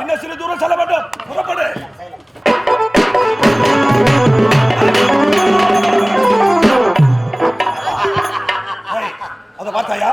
இன்னும் சிறு தூரம் செல்ல வேண்டும். புறப்படு அத பார்த்தாயா?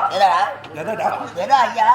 எதடா? எதா ஐயா?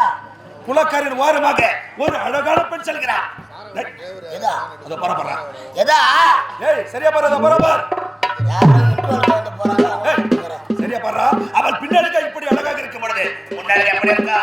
குலக்கரின் ஓரமாக ஒரு அழகான பெண் செல்கிறார். அதோ பரப்பறா எதா? ஏய் சரியா பாரு அதோ பரப்பர் சரியா பாரு அவள் பின்னாடி இப்படி அழகாக இருக்கும் பொழுது முன்னாடி எப்படி இருக்கா?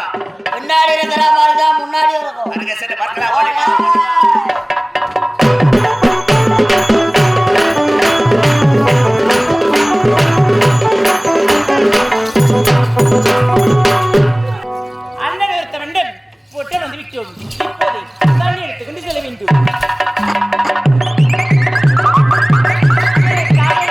பின்னாடி இருக்கிற மாதிரி தான் முன்னாடி இருக்கும்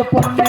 dia por.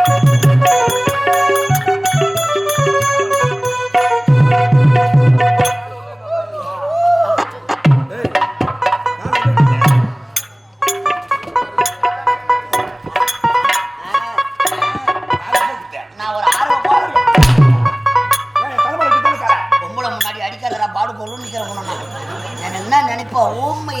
Oh அப்பா ஓமை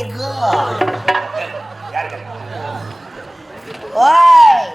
ஓய்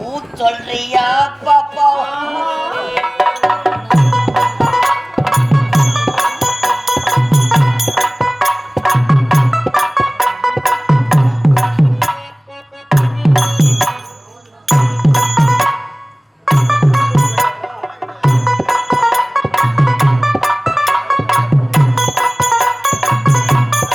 ஊ சொல்றியாப்பா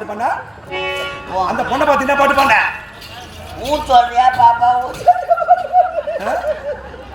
பாட்டு பண்ண அந்த பொண்ணை பார்த்து என்ன பாட்டு பண்ண ஊ சொல்றியா பாப்பா ஊ?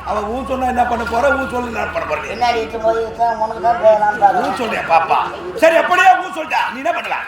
அவ ஊ சொன்னா என்ன பண்ண போற? ஊ சொல்லு என்ன பண்ண போற? பின்னாடி இருக்கும் போது தான் உனக்கு தான் வேணாம் ஊ சொல்றியா பாப்பா? சரி எப்படியா ஊ சொல்லிட்டா. நீ என்ன பண்ணலாம்?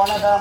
உனக்கு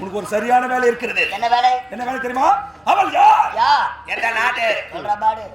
உனக்கு ஒரு சரியான வேலை இருக்கிறது. என்ன வேலை? என்ன வேலை தெரியுமா? அவள் யார்? யா. எந்த நாடு? சொல்ற பாடு.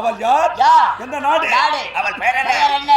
அவள் யார்? யார்? எந்த நாடு? நாடு. அவள் பெயர் என்ன?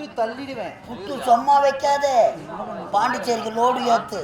விட்டு தள்ளிடுவேன். புட்டு சும்மா வைக்காத. பாண்டிச்சேரிக்கு லோடு ஏத்து.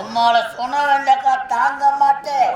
உம்மால சொன்ன வெண்டைக்கா தாங்க மாட்டேன்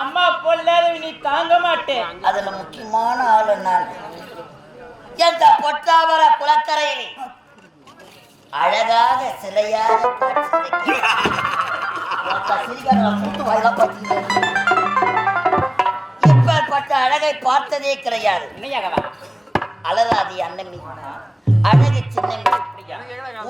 அம்மா பொல்லாத நீ தாங்க மாட்டேன் அதுல முக்கியமான ஆளு நான். எந்த பொட்டாவர குளக்கரையில்? அழகாக சிலையாக முத்து இப்பேற்பட்ட அழகை பார்த்ததே கிடையாது. அலராதி அன்னமி அழகு சின்னமி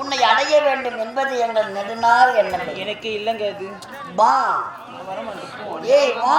உன்னை அடைய வேண்டும் என்பது எங்கள் நெடுநாள் எண்ணம் எனக்கு இல்லைங்க அது வா. ஏய் வா.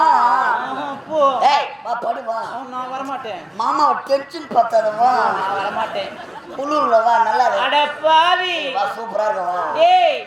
போ. ஏய் வா படு வா. நான் வரமாட்டேன். மாமாவை டென்ஷன் பார்த்தது வா. நான் வரமாட்டேன். குளிர்ல வா நல்லா அட பாவி. வா சூப்பரா வா. ஏய்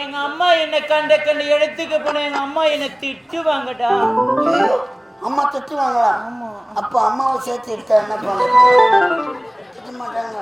எங்க அம்மா என்ன கண்ட கண்ட இடத்துக்கு போன எங்க அம்மா என்ன திட்டுவாங்கடா. அம்மா திட்டுவாங்களா? அப்ப அம்மாவை சேர்த்து எடுத்தா என்ன திட்ட மாட்டாங்க.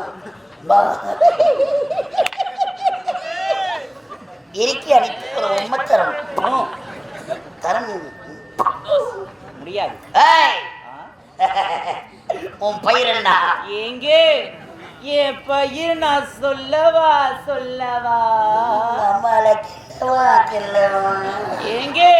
இறுக்கி அடித்து ஒரு உண்மை தரம் தரம் முடியாது. உன் பயிர் என்ன எங்கே என் பையன் நான் சொல்லவா சொல்லவா? எங்கே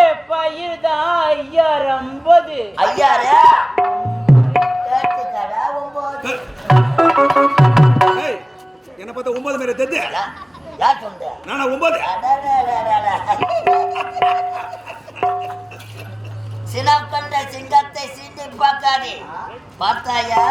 என் பையன் தான் ஐயா ஐம்பது ஐயாரா பார்த்தா ஒன்பது மேல தெரிஞ்சு யா- யார் சொந்த நானா ஒன்பது. சினம் கண்ட சிங்கத்தை சீண்டி பார்க்காதே பார்த்தாயா?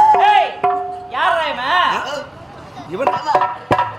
யாரா இவன்.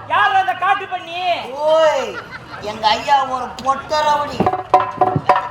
யார் அந்த காட்டு பண்ணி? ஓய் எங்க ஐயா ஒரு பொட்டரவடி.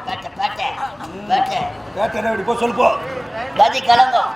பேட்டை பேட்டை பேட்டை. கேட்ட என்ன இப்படி போ சொல்லு போ. கதி கலங்கம்.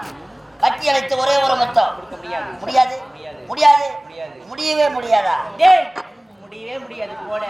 கட்டி அழைத்து ஒரே ஒரு மொத்தம். முடியாது. முடியாது. முடியாது. முடியவே முடியாதா? டேய் முடியவே முடியாது போட.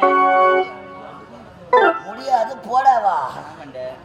முடியாது போடவா?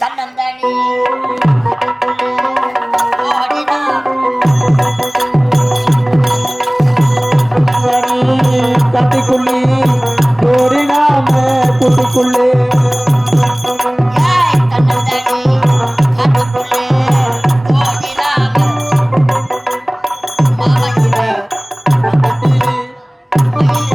தன்னந்தானி.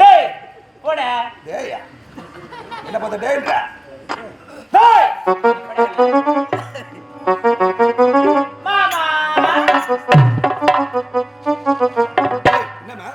டேய் போட. டேயா? என்ன பார்த்த டேன்ற டேய். மாமா. என்னம்மா?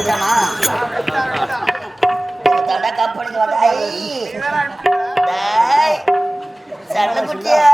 ஒரு தடை கம்பெனிக்கு வந்தா, ஐய். டேய், சல்லுக்குட்டியா.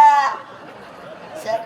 சரி.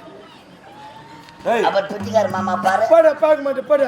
ஏய். அப்புறம் பிச்சைக்கார மாமா பாரு. போட பார்க்க மாட்டேன் போட.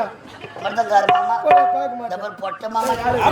மருதங்கார மாமா. போட பார்க்க மாட்டேன். பொட்ட மாமா. ஏய்,